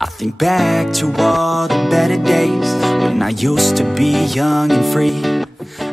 I think back to all the better days when I used to be young and free.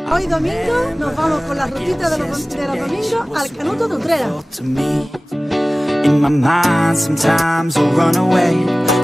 Hoy domingo nos vamos con la rutita de los, de los domingos al Canuto de Utrera. To me, in my mind, sometimes I'll run away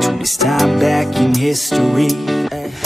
to this time back in history.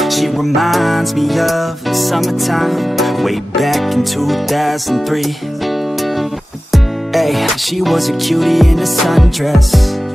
She reminds me of the summertime, way back in 2003. Hey, she was a cutie in a sundress.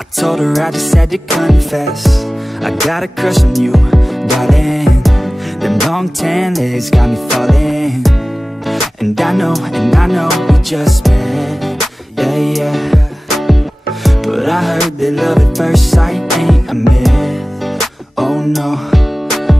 I told her I just had to confess. I got a crush on you, darling. Them long tan legs got me falling. And I know, and I know we just met. Yeah, yeah. But I heard that love at first sight ain't a myth. Oh no,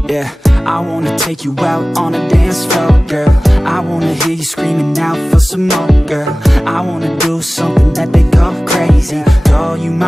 yeah. I wanna take you out on a dance floor, girl. I wanna hear you screaming out for some more, girl. I wanna do something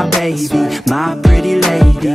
my baby, my pretty lady.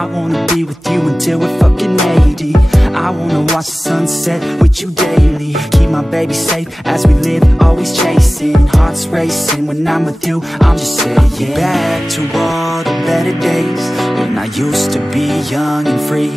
I wanna be with you until we're fucking 80. I wanna watch the sunset with you daily. Keep my baby safe as we live, always chasing. Hearts racing when I'm with you, I'm just saying. Back to all the better days when I used to be young and free.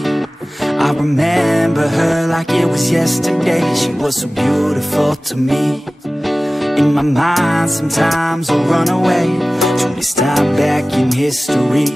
I remember her like it was yesterday She was so beautiful to me In my mind sometimes I'll run away history.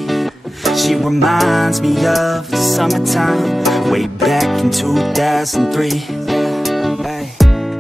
She reminds me of the summertime Way back in 2003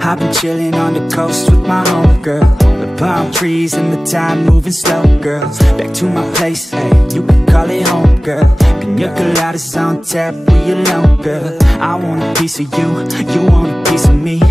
I've been chilling on the coast with my homegirl. The palm trees and the time moving slow, girl. Back to my place, hey, you can call it home, girl. Pina coladas on tap, we alone, girl. I want a piece of you, you want a piece of me.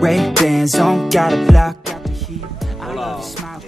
Ray-Bans on, got a block, got the heat I love your smile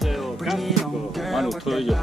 too Manu en el laberinto kárstico. Manu, todo yo.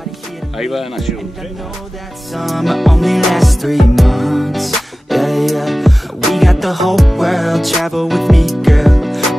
Ahí va Nacho. I know that summer only lasts three months. Yeah, yeah. We got the whole world, travel with me, girl.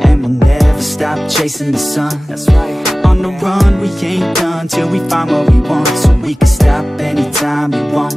And we'll never stop chasing the sun. That's right. On the run, we ain't done till we find what we want. So we can stop anytime we want.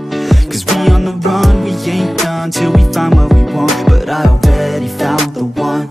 Cause we on the run, we ain't done till we find what we want. But I already found the one.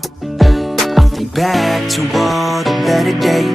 I think back to all the better days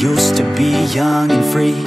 used to be young and free.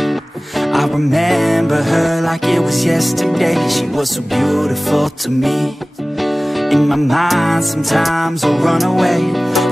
I remember her like it was yesterday. She was so beautiful to me. In my mind, sometimes I'll run away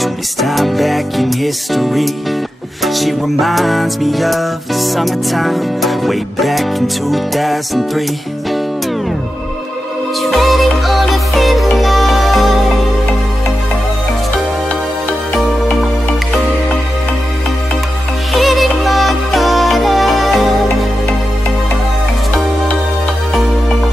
to this time back in history. She reminds me of the summertime, way back in 2003.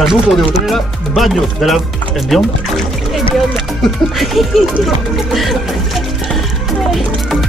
Canuto de Utrera, Baños de la Endión.